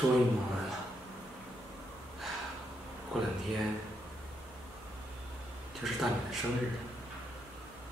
终于忙完了，过两天就是大美的生日了，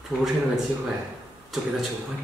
不如趁这个机会就给她求婚。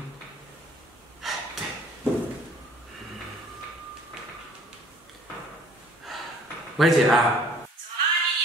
哎，对，喂，姐。怎么了，弟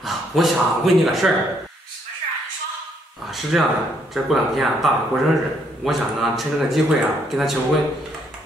弟？啊，我想问你个事儿。什么事啊？你说。啊，是这样的，这过两天啊，大美过生日，我想呢，趁这个机会啊，跟她求婚。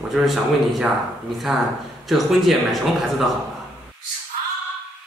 我就是想问你一下，你看这个婚戒买什么牌子的好啊？什么？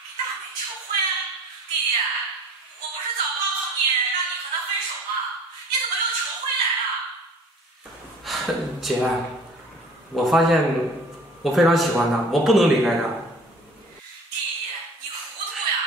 给大美求婚？弟弟，我不是早告诉你让你和他分手吗？你怎么又求婚来了？姐，我发现我非常喜欢她，我不能离开她。弟弟，你糊涂呀！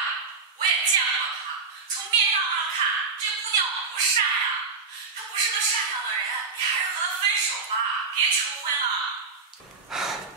我也见过她，从面相上看，这姑娘不善呀。她不是个善良的人，你还是和她分手吧，别求婚了。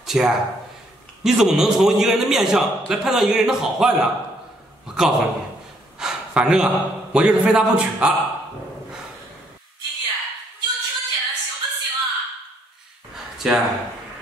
姐，你怎么能从一个人的面相来判断一个人的好坏呢？我告诉你，反正啊，我就是非他不娶了。弟弟，你就听姐的，行不行啊？姐，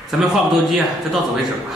咱们话不投机，就到此为止吧。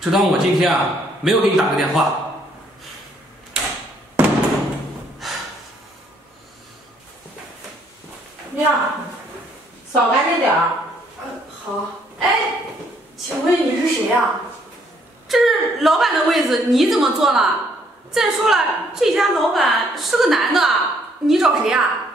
就当我今天啊没有给你打个电话。娘，扫干净点儿。好，哎，请问你是谁呀、这是老板的位子，你怎么坐了？再说了，这家老板是个男的，你找谁呀？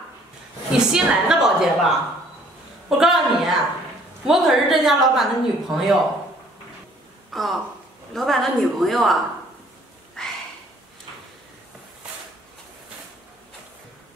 你新来的保洁吧？我告诉你，我可是这家老板的女朋友。哦，老板的女朋友啊。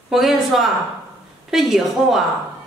我跟你说啊，这以后啊，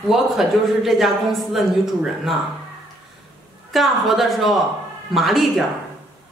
我可就是这家公司的女主人了。干活的时候麻利点儿，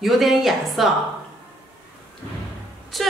有点眼色。这，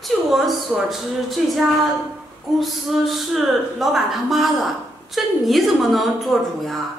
据我所知，这家公司是老板他妈的，这你怎么能做主呀？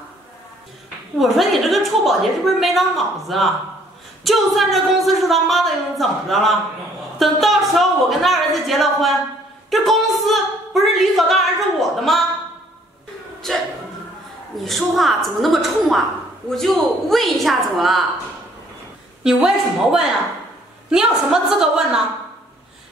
我说你这个臭保洁是不是没长脑子啊？就算这公司是他妈的，又能怎么着了？等到时候我跟他儿子结了婚，这公司不是理所当然是我的吗？这，你说话怎么那么冲啊？我就问一下，怎么了？你问什么问啊？你有什么资格问呢？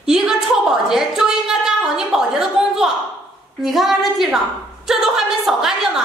一个臭保洁就应该干好你保洁的工作。你看看这地上，这都还没扫干净呢。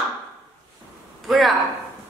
不是，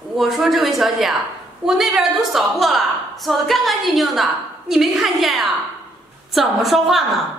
我说这位小姐，我那边都扫过了，扫得干干净净的，你没看见呀？怎么说话呢？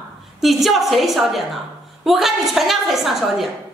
你叫谁小姐呢？我看你全家才像小姐。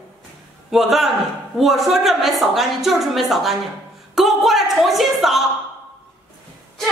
我告诉你，我说这没扫干净就是没扫干净，重新扫。这，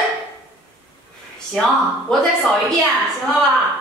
行，我再扫一遍，行了吧？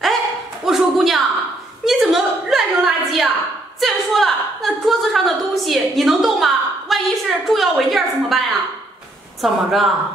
哎，我说姑娘，你怎么乱扔垃圾啊？再说了，那桌子上的东西你能动吗？万一是重要文件怎么办呀？怎么着？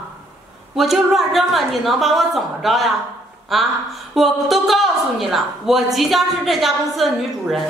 我就乱扔了，你能把我怎么着呀？啊！我都告诉你了，我即将是这家公司的女主人，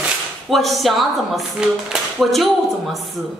我想怎么撕我就怎么撕，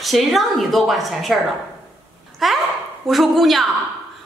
谁让你多管闲事了？哎，我说姑娘，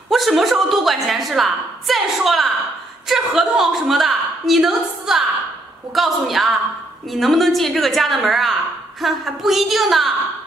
我什么时候多管闲事了？再说了，这合同什么的你能撕啊？我告诉你啊，你能不能进这个家的门啊？哼，还不一定呢。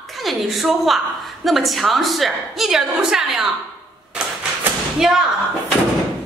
看见你说话那么强势，一点都不善良。呀，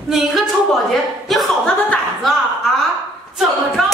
你一个臭保洁，你好大的胆子啊！啊，怎么着啊？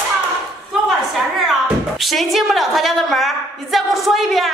多管闲事啊？谁进不了他家的门儿？你再给我说一遍。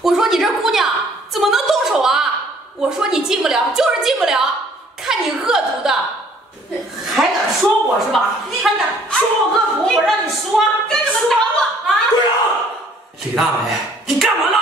我说你这姑娘怎么能动手啊？我说你进不了，就是进不了，看你恶毒的。还敢说我是吧？还敢说我恶毒？我让你说，说打我啊！对啊，李大美，你干嘛呢？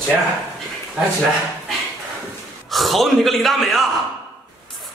姐，来起来！好你个李大美啊！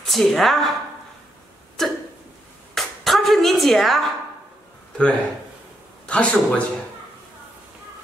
姐，这她是你姐？对，她是我姐。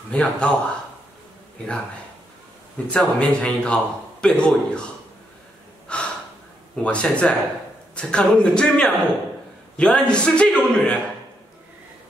没想到啊，李大美，你在我面前一套，背后一套。我现在才看出你的真面目，原来你是这种女人。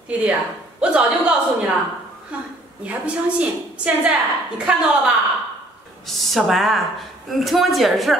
弟弟，我早就告诉你了，哼，你还不相信？现在你看到了吧？小白，你听我解释，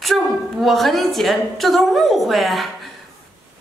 这我和你姐这都是误会。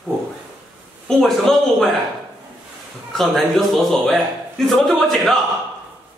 误会？误会什么误会？刚才你的所作所为，你怎么对我姐的，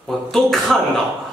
我都看到了。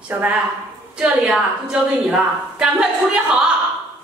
小白，这里啊就交给你了，赶快处理好。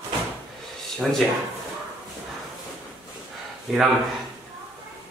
行姐，李大美，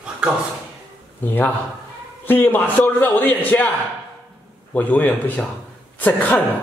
我告诉你，你呀，立马消失在我的眼前，我永远不想再看到你。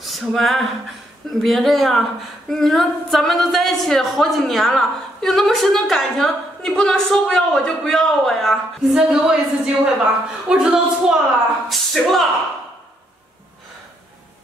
小白，你别这样。你说咱们都在一起好几年了，有那么深的感情，你不能说不要我就不要我呀！你再给我一次机会吧，我知道错了。行了，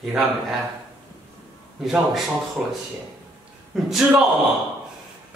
李大美，你让我伤透了心，你知道吗？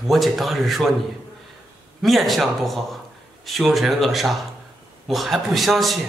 我姐当时说你面相不好，凶神恶煞，我还不相信。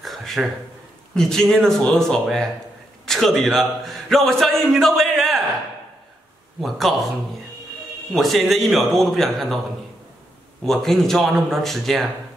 可是你今天的所作所为，彻底的让我相信你的为人。我告诉你，我现在一秒钟都不想看到你。我跟你交往这么长时间，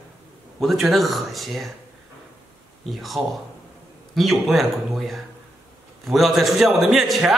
我都觉得恶心。以后你有多远滚多远，不要再出现我的面前。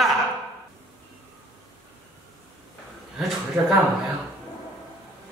你还杵在这干嘛呀？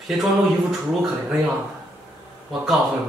别装出一副楚楚可怜的样子。我告诉你，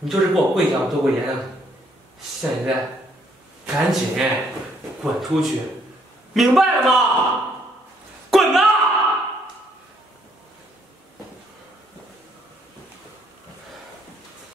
你就是给我跪下，我都会原谅你。现在赶紧滚出去，明白了吗？